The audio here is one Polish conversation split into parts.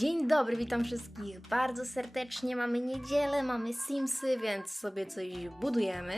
Dzień dobry, witam wszystkich bardzo serdecznie. Mamy niedzielę, mamy Simsy, więc sobie coś budujemy.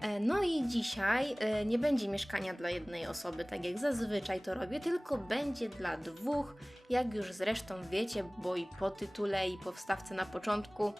E, No i dzisiaj e, nie będzie mieszkania dla jednej osoby, tak jak zazwyczaj to robię, tylko będzie dla dwóch, jak już zresztą wiecie, bo i po tytule i po wstawce na początku.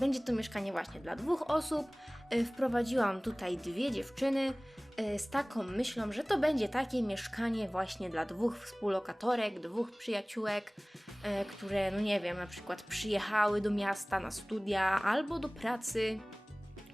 Będzie to mieszkanie właśnie dla dwóch osób. E, Wprowadziłam tutaj dwie dziewczyny e, z taką myślą, że to będzie takie mieszkanie właśnie dla dwóch współlokatorek, dwóch przyjaciółek, e, które, no nie wiem, na przykład przyjechały do miasta na studia albo do pracy.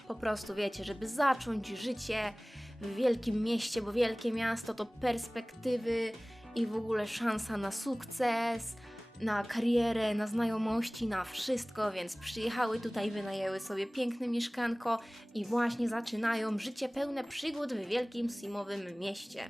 Po prostu wiecie, żeby zacząć życie w wielkim mieście, bo wielkie miasto to perspektywy i w ogóle szansa na sukces, na karierę, na znajomości, na wszystko, więc przyjechały tutaj, wynajęły sobie piękne mieszkanko i właśnie zaczynają życie pełne przygód w wielkim simowym mieście.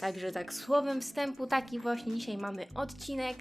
Także tak słowem wstępu taki właśnie dzisiaj mamy odcinek.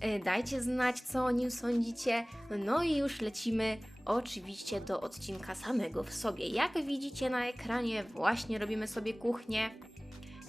E, Dajcie znać, co o nim sądzicie. No i już lecimy oczywiście do odcinka samego w sobie. Jak widzicie na ekranie, właśnie robimy sobie kuchnię.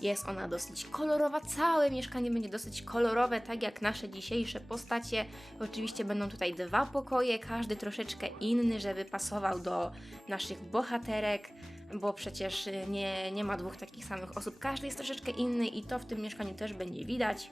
Jest ona dosyć kolorowa, całe mieszkanie będzie dosyć kolorowe, tak jak nasze dzisiejsze postacie. Oczywiście będą tutaj dwa pokoje, każdy troszeczkę inny, żeby pasował do naszych bohaterek, bo przecież nie, nie ma dwóch takich samych osób. Każdy jest troszeczkę inny i to w tym mieszkaniu też będzie widać.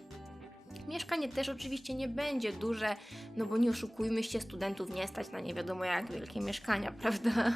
Mieszkanie też oczywiście nie będzie duże, no bo nie oszukujmy się, studentów nie stać na nie wiadomo jak wielkie mieszkania, prawda?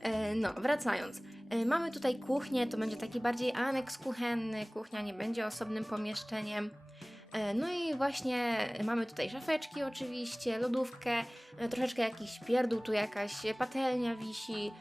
E, No, wracając. E, Mamy tutaj kuchnię, to będzie taki bardziej aneks kuchenny, kuchnia nie będzie osobnym pomieszczeniem. E, No i właśnie mamy tutaj szafeczki oczywiście, lodówkę, e, troszeczkę jakiś pierdół, tu jakaś patelnia wisi,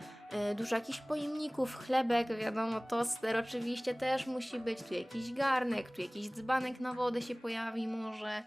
dużo jakichś pojemników, chlebek, wiadomo, toster oczywiście też musi być, tu jakiś garnek, tu jakiś dzbanek na wodę się pojawi może,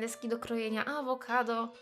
deski do krojenia, awokado.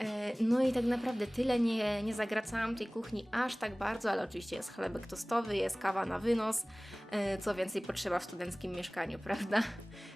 E, No i tak naprawdę tyle nie, nie zagracałam tej kuchni aż tak bardzo, ale oczywiście jest chlebek tostowy, jest kawa na wynos, e, co więcej potrzeba w studenckim mieszkaniu, prawda?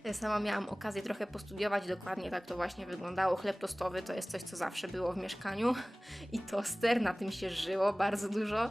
E, Sama miałam okazję trochę postudiować, dokładnie tak to właśnie wyglądało. Chleb tostowy to jest coś, co zawsze było w mieszkaniu i toster, na tym się żyło bardzo dużo.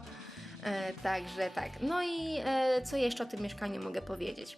Także tak. No i co jeszcze o tym mieszkaniu mogę powiedzieć?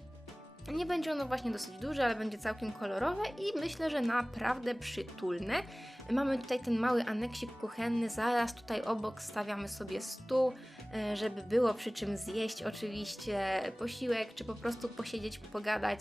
Nie będzie ono właśnie dosyć duże, ale będzie całkiem kolorowe i myślę, że naprawdę przytulne. Mamy tutaj ten mały aneksik kuchenny, zaraz tutaj obok stawiamy sobie stół, e, żeby było przy czym zjeść oczywiście posiłek, czy po prostu posiedzieć, pogadać.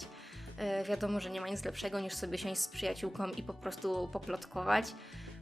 E, Wiadomo, że nie ma nic lepszego niż sobie siąść z przyjaciółką i po prostu poplotkować.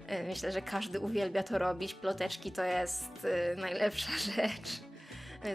E, Myślę, że każdy uwielbia to robić. Ploteczki to jest najlepsza rzecz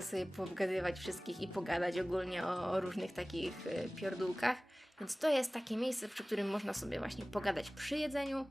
sobie poobgadywać wszystkich i pogadać ogólnie o, o różnych takich e, pierdółkach. Więc to jest takie miejsce, przy którym można sobie właśnie pogadać przy jedzeniu.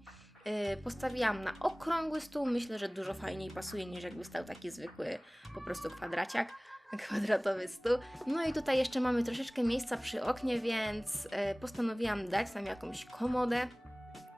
E, Postawiłam na okrągły stół, myślę, że dużo fajniej pasuje niż jakby stał taki zwykły po prostu kwadraciak, kwadratowy stół. No i tutaj jeszcze mamy troszeczkę miejsca przy oknie, więc e, postanowiłam dać tam jakąś komodę.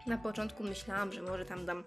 Na początku myślałam, że może tam dam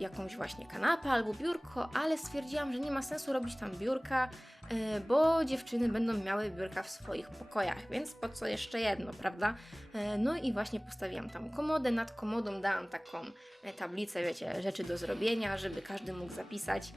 jakąś właśnie kanapę albo biurko, ale stwierdziłam, że nie ma sensu robić tam biurka, y, bo dziewczyny będą miały biurka w swoich pokojach, więc po co jeszcze jedno, prawda? Y, no i właśnie postawiłam tam komodę, nad komodą dałam taką y, tablicę, wiecie, rzeczy do zrobienia, żeby każdy mógł zapisać.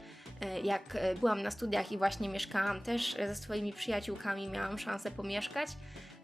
Y, Jak y, byłam na studiach i właśnie mieszkałam też y, ze swoimi przyjaciółkami, miałam szansę pomieszkać,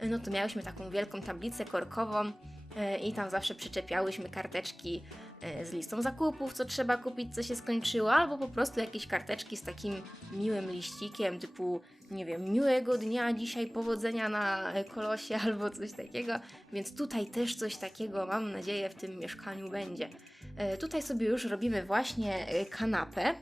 y, no to miałyśmy taką wielką tablicę korkową, E, i tam zawsze przyczepiałyśmy karteczki e, z listą zakupów, co trzeba kupić, co się skończyło, albo po prostu jakieś karteczki z takim miłym liścikiem, typu, nie wiem, miłego dnia dzisiaj, powodzenia na e, kolosie, albo coś takiego. Więc tutaj też coś takiego, mam nadzieję, w tym mieszkaniu będzie. E, Tutaj sobie już robimy właśnie e, kanapę,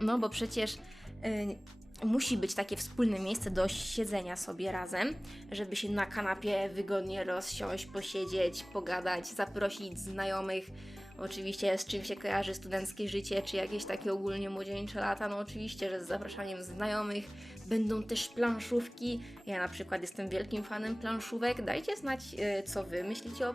no bo przecież e, musi być takie wspólne miejsce do siedzenia sobie razem, żeby się na kanapie wygodnie rozsiąść, posiedzieć, pogadać, zaprosić znajomych. Oczywiście z czym się kojarzy studenckie życie, czy jakieś takie ogólnie młodzieńcze lata, no oczywiście, że z zapraszaniem znajomych będą też planszówki. Ja na przykład jestem wielkim fanem planszówek. Dajcie znać, y, co Wy myślicie o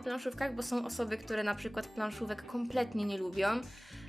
planszówkach, bo są osoby, które na przykład planszówek kompletnie nie lubią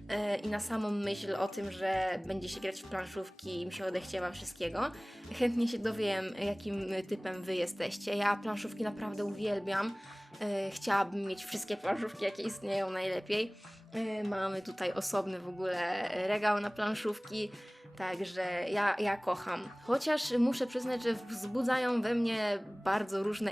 e, i na samą myśl o tym, że będzie się grać w planszówki im się odechciewa wszystkiego. Chętnie się dowiem, jakim typem wy jesteście. Ja planszówki naprawdę uwielbiam. E, Chciałabym mieć wszystkie planszówki, jakie istnieją najlepiej. E, Mamy tutaj osobny w ogóle regał na planszówki, także ja, ja kocham. Chociaż muszę przyznać, że wzbudzają we mnie bardzo różne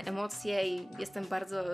emocje i jestem bardzo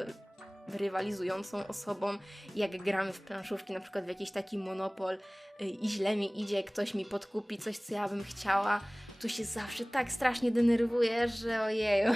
rywalizującą osobą. Jak gramy w planszówki, na przykład w jakiś taki monopol y, i źle mi idzie, ktoś mi podkupi coś, co ja bym chciała, to się zawsze tak strasznie denerwuję, że ojeju.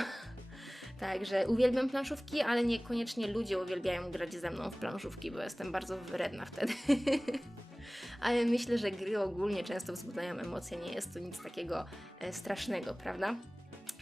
Także uwielbiam planszówki, ale niekoniecznie ludzie uwielbiają grać ze mną w planszówki, bo jestem bardzo wredna wtedy. ale myślę, że gry ogólnie często wzbudzają emocje, nie jest to nic takiego e, strasznego, prawda?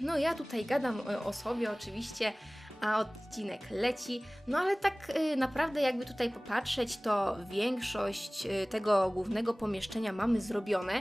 No ja tutaj gadam o, sobie oczywiście, a odcinek leci. No ale tak y, naprawdę jakby tutaj popatrzeć, to większość y, tego głównego pomieszczenia mamy zrobione.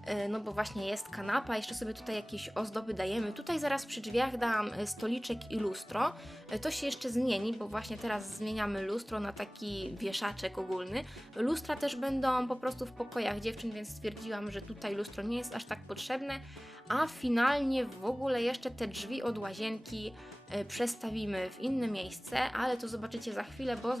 Y, No bo właśnie jest kanapa, jeszcze sobie tutaj jakieś ozdoby dajemy. Tutaj zaraz przy drzwiach dam y, stoliczek i lustro. Y, To się jeszcze zmieni, bo właśnie teraz zmieniamy lustro na taki wieszaczek ogólny. Lustra też będą po prostu w pokojach dziewczyn, więc stwierdziłam, że tutaj lustro nie jest aż tak potrzebne. A finalnie w ogóle jeszcze te drzwi od łazienki e, przestawimy w inne miejsce, ale to zobaczycie za chwilę, bo z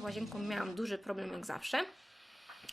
łazienką miałam duży problem jak zawsze.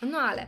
No ale e,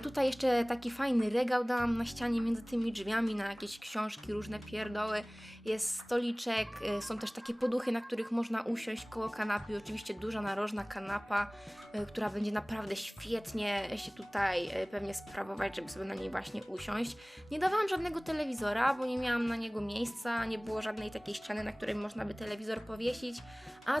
tutaj jeszcze taki fajny regał dałam na ścianie między tymi drzwiami na jakieś książki, różne pierdoły. Jest stoliczek, e, są też takie poduchy, na których można usiąść koło kanapy. Oczywiście duża narożna kanapa, e, która będzie naprawdę świetnie się tutaj e, pewnie sprawować, żeby sobie na niej właśnie usiąść. Nie dawałam żadnego telewizora, bo nie miałam na niego miejsca, nie było żadnej takiej ściany, na której można by telewizor powiesić, a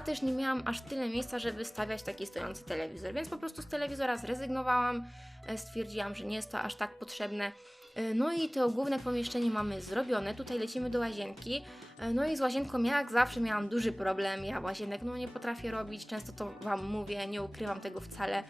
też nie miałam aż tyle miejsca, żeby stawiać taki stojący telewizor, więc po prostu z telewizora zrezygnowałam, e, stwierdziłam, że nie jest to aż tak potrzebne. E, No i to główne pomieszczenie mamy zrobione, tutaj lecimy do łazienki. E, No i z łazienką jak zawsze miałam duży problem, ja łazienek no nie potrafię robić, często to Wam mówię, nie ukrywam tego wcale,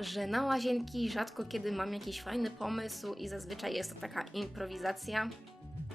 że na łazienki rzadko kiedy mam jakiś fajny pomysł i zazwyczaj jest to taka improwizacja.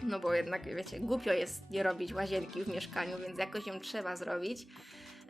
No bo jednak, wiecie, głupio jest nie robić łazienki w mieszkaniu, więc jakoś ją trzeba zrobić.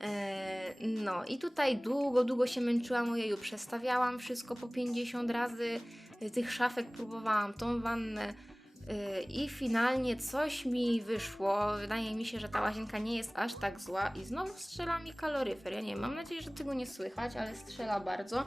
Eee, No i tutaj długo, długo się męczyłam, ojeju, przestawiałam wszystko po 50 razy, y, tych szafek próbowałam, tą wannę y, i finalnie coś mi wyszło. Wydaje mi się, że ta łazienka nie jest aż tak zła i znowu strzela mi kaloryfer. Ja nie mam nadzieję, że tego nie słychać, ale strzela bardzo.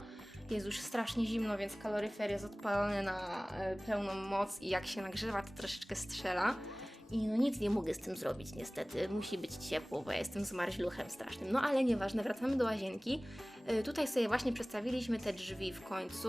Jest już strasznie zimno, więc kaloryfer jest odpalony na e, pełną moc i jak się nagrzewa, to troszeczkę strzela. I no nic nie mogę z tym zrobić niestety. Musi być ciepło, bo ja jestem zmarzluchem strasznym. No ale nieważne, wracamy do łazienki. Y, Tutaj sobie właśnie przestawiliśmy te drzwi w końcu.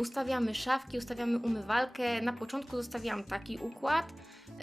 Ustawiamy szafki, ustawiamy umywalkę. Na początku zostawiłam taki układ y,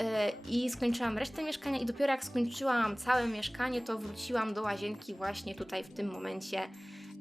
i skończyłam resztę mieszkania i dopiero jak skończyłam całe mieszkanie, to wróciłam do łazienki właśnie tutaj w tym momencie.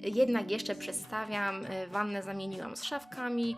Jednak jeszcze przestawiam, y, wannę zamieniłam z szafkami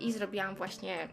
i zrobiłam właśnie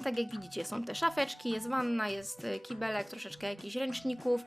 tak jak widzicie, są te szafeczki, jest wanna, jest e, kibelek, troszeczkę jakichś ręczników,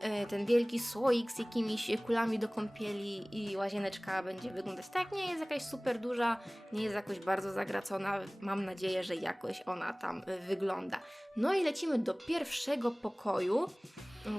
e, ten wielki słoik z jakimiś kulami do kąpieli i łazieneczka będzie wyglądać tak. Nie jest jakaś super duża, nie jest jakoś bardzo zagracona. Mam nadzieję, że jakoś ona tam e, wygląda. No i lecimy do pierwszego pokoju,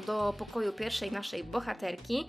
do pokoju pierwszej naszej bohaterki.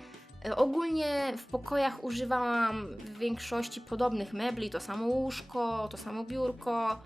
Ogólnie w pokojach używałam w większości podobnych mebli, to samo łóżko, to samo biurko,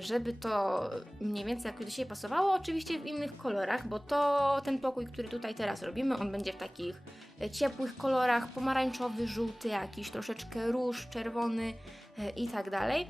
żeby to mniej więcej jak do siebie pasowało, oczywiście w innych kolorach, bo to ten pokój, który tutaj teraz robimy, on będzie w takich e, ciepłych kolorach, pomarańczowy, żółty, jakiś troszeczkę róż, czerwony e, i tak dalej,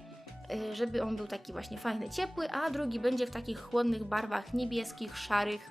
żeby on był taki właśnie fajny, ciepły, a drugi będzie w takich chłodnych barwach niebieskich, szarych,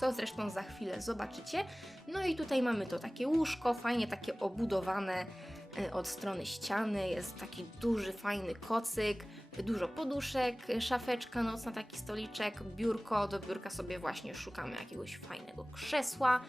co zresztą za chwilę zobaczycie. No i tutaj mamy to takie łóżko, fajnie takie obudowane od strony ściany, jest taki duży, fajny kocyk, dużo poduszek, szafeczka nocna, taki stoliczek, biurko, do biurka sobie właśnie szukamy jakiegoś fajnego krzesła,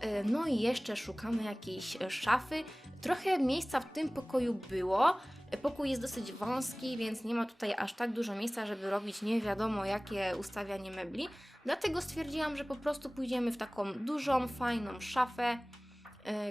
e, no i jeszcze szukamy jakiejś szafy. Trochę miejsca w tym pokoju było, Pokój jest dosyć wąski, więc nie ma tutaj aż tak dużo miejsca, żeby robić nie wiadomo jakie ustawianie mebli. Dlatego stwierdziłam, że po prostu pójdziemy w taką dużą, fajną szafę,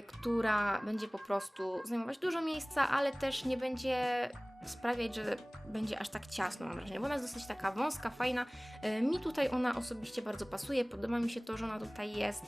która będzie po prostu zajmować dużo miejsca, ale też nie będzie sprawiać, że będzie aż tak ciasno, mam wrażenie, bo ona jest dosyć taka wąska, fajna. E, Mi tutaj ona osobiście bardzo pasuje, podoba mi się to, że ona tutaj jest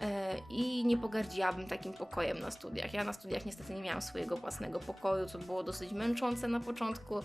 e, i nie pogardziłabym takim pokojem na studiach. Ja na studiach niestety nie miałam swojego własnego pokoju, co było dosyć męczące na początku,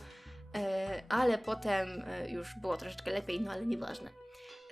e, ale potem e, już było troszeczkę lepiej, no ale nieważne.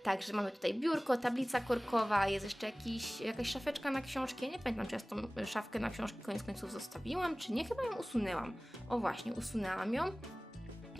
Także mamy tutaj biurko, tablica korkowa, jest jeszcze jakiś, jakaś szafeczka na książki. Ja nie pamiętam, czy ja tą szafkę na książki koniec końców zostawiłam, czy nie. Chyba ją usunęłam. O właśnie, usunęłam ją.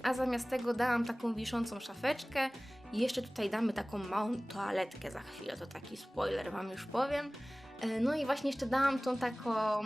A zamiast tego dałam taką wiszącą szafeczkę i jeszcze tutaj damy taką małą toaletkę za chwilę. To taki spoiler Wam już powiem. E, No i właśnie jeszcze dałam tą taką,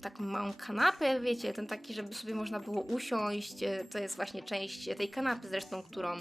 taką małą kanapę, wiecie, ten taki, żeby sobie można było usiąść. E, To jest właśnie część tej kanapy zresztą, którą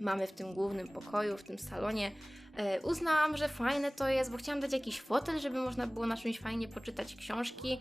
mamy w tym głównym pokoju, w tym salonie. E, Uznałam, że fajne to jest, bo chciałam dać jakiś fotel, żeby można było na czymś fajnie poczytać książki.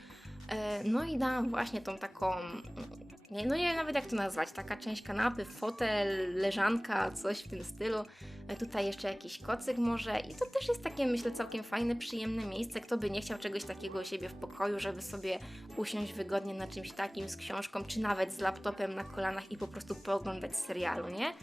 No i dałam właśnie tą taką, nie, no nie nawet jak to nazwać, taka część kanapy, fotel, leżanka, coś w tym stylu. E, Tutaj jeszcze jakiś kocyk może i to też jest takie myślę całkiem fajne, przyjemne miejsce. Kto by nie chciał czegoś takiego u siebie w pokoju, żeby sobie usiąść wygodnie na czymś takim z książką, czy nawet z laptopem na kolanach i po prostu pooglądać serialu, nie?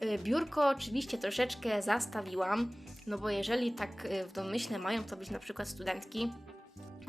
E, Biurko oczywiście troszeczkę zastawiłam, no bo jeżeli tak e, w domyśle mają to być na przykład studentki,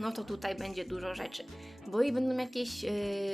no to tutaj będzie dużo rzeczy. Bo i będą jakieś y,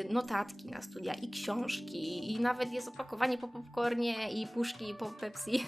notatki na studia, i książki, i nawet jest opakowanie po popcornie, i puszki po Pepsi.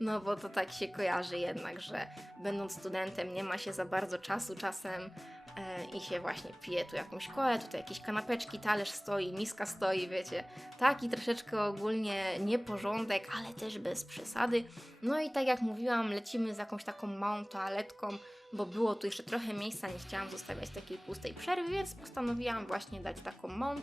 No bo to tak się kojarzy jednak, że będąc studentem nie ma się za bardzo czasu czasem e, i się właśnie pije tu jakąś kolę, tutaj jakieś kanapeczki, talerz stoi, miska stoi, wiecie. Taki troszeczkę ogólnie nieporządek, ale też bez przesady. No i tak jak mówiłam, lecimy z jakąś taką małą toaletką, bo było tu jeszcze trochę miejsca, nie chciałam zostawiać takiej pustej przerwy, więc postanowiłam właśnie dać taką małą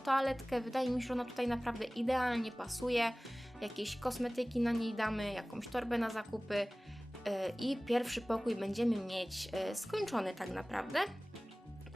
toaletkę. Wydaje mi się, że ona tutaj naprawdę idealnie pasuje. Jakieś kosmetyki na niej damy, jakąś torbę na zakupy yy, i pierwszy pokój będziemy mieć yy, skończony tak naprawdę.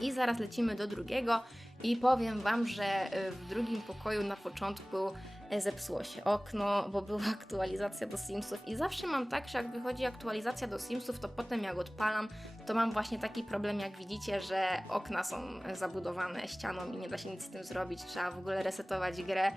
I zaraz lecimy do drugiego i powiem Wam, że yy, w drugim pokoju na początku e, zepsuło się okno, bo była aktualizacja do Simsów i zawsze mam tak, że jak wychodzi aktualizacja do Simsów, to potem jak odpalam, to mam właśnie taki problem, jak widzicie, że okna są zabudowane ścianą i nie da się nic z tym zrobić, trzeba w ogóle resetować grę,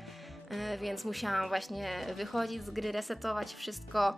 e, więc musiałam właśnie wychodzić z gry, resetować wszystko.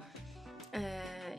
e,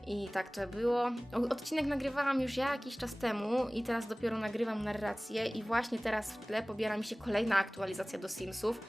I tak to było. Odcinek nagrywałam już ja jakiś czas temu i teraz dopiero nagrywam narrację i właśnie teraz w tle pobiera mi się kolejna aktualizacja do Simsów.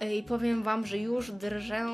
E, I powiem Wam, że już drżę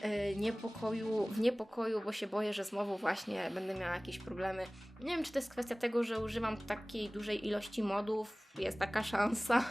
e, niepokoju, w niepokoju, bo się boję, że znowu właśnie będę miała jakieś problemy. Nie wiem, czy to jest kwestia tego, że używam takiej dużej ilości modów, jest taka szansa.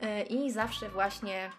E, I zawsze właśnie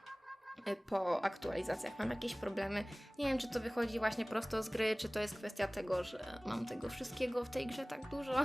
po aktualizacjach mam jakieś problemy. Nie wiem, czy to wychodzi właśnie prosto z gry, czy to jest kwestia tego, że mam tego wszystkiego w tej grze tak dużo.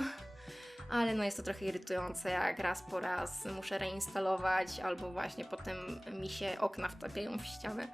Ale no jest to trochę irytujące, jak raz po raz muszę reinstalować, albo właśnie potem mi się okna wtapiają w ścianę.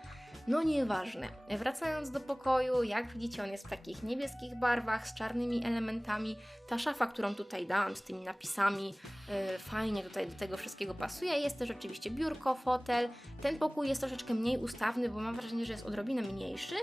No nieważne. Wracając do pokoju, jak widzicie, on jest w takich niebieskich barwach z czarnymi elementami. Ta szafa, którą tutaj dałam z tymi napisami, yy, fajnie tutaj do tego wszystkiego pasuje. Jest też oczywiście biurko, fotel. Ten pokój jest troszeczkę mniej ustawny, bo mam wrażenie, że jest odrobinę mniejszy.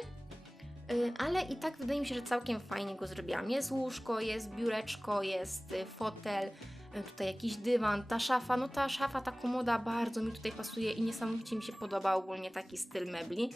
Y, ale i tak wydaje mi się, że całkiem fajnie go zrobiłam. Jest łóżko, jest biureczko, jest y, fotel, y, tutaj jakiś dywan, ta szafa, no ta szafa, ta komoda bardzo mi tutaj pasuje i niesamowicie mi się podoba ogólnie taki styl mebli.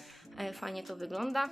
Fajnie to wygląda.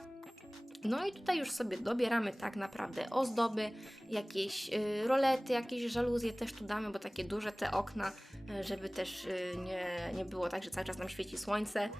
No i tutaj już sobie dobieramy tak naprawdę ozdoby, jakieś rolety, jakieś żaluzje też tu damy, bo takie duże te okna, żeby też nie, nie było tak, że cały czas nam świeci słońce.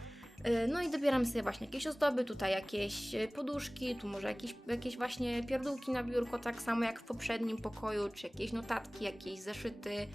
Y, No i dobieramy sobie właśnie jakieś ozdoby, tutaj jakieś y, poduszki, tu może jakieś, jakieś właśnie pierdółki na biurko, tak samo jak w poprzednim pokoju, czy jakieś notatki, jakieś zeszyty, y,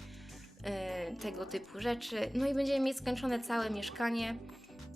tego typu rzeczy. No i będziemy mieć skończone całe mieszkanie.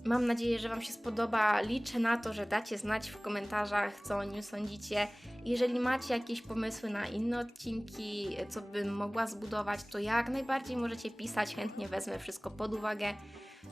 Mam nadzieję, że Wam się spodoba. Liczę na to, że dacie znać w komentarzach, co o nim sądzicie. Jeżeli macie jakieś pomysły na inne odcinki, co bym mogła zbudować, to jak najbardziej możecie pisać, chętnie wezmę wszystko pod uwagę.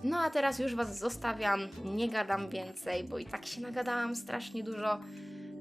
No a teraz już Was zostawiam, nie gadam więcej, bo i tak się nagadałam strasznie dużo.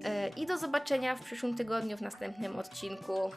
E, I do zobaczenia w przyszłym tygodniu w następnym odcinku.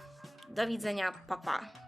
Do widzenia, papa. Pa.